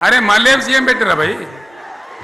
అరే మళ్ళీ సీఎం పెట్టిరా భయ్?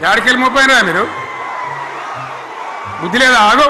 యాడికెళ్ళి మోపోయినరా మీరు? బుద్ధి లేదా? ఆగు.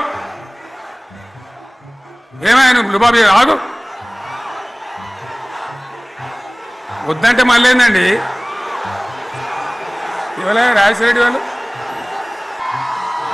ఏమైనా లుబాబీ ఆగు. వద్దంటే మళ్ళీ ఏందండి? ఇవాళ రాజశేఖరెడ్డి వాళ్ళు.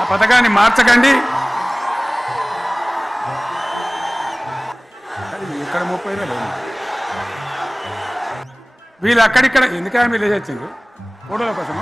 ఆ పథకాన్ని మార్చకండి. ఇక్కడ ముప్పై వేలు వీళ్ళు అక్కడిక్కడ ఎందుకని మీరు లేచి ఫోటోల కోసం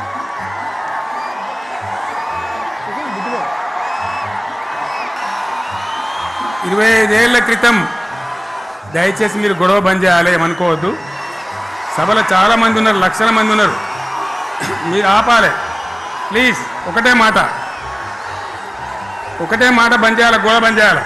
ఇరవై ఐదేళ్ళ క్రితం దయచేసి మీరు గొడవ బంద్ చేయాలి ఏమనుకోవద్దు. సభలో చాలా మంది ఉన్నారు లక్షల మంది ఉన్నారు. మీరు ఆపాలి. ప్లీజ్ ఒకటే మాట. ఒకటే మాట బంద్ చేయాలి గొడవ బంద్ చేయాలి.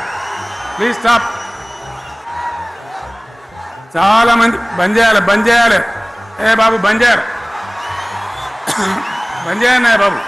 Please stop. చాలా మంది బంద్ చేయాలి బంద్ చేయాలి. ఏ బాబు బంద్ చేయాలి బంద్ బాబు.